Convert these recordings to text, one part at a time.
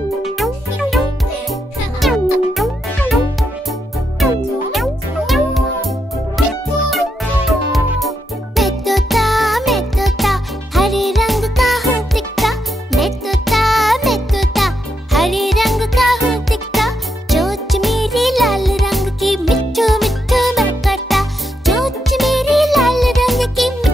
oh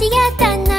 私が楽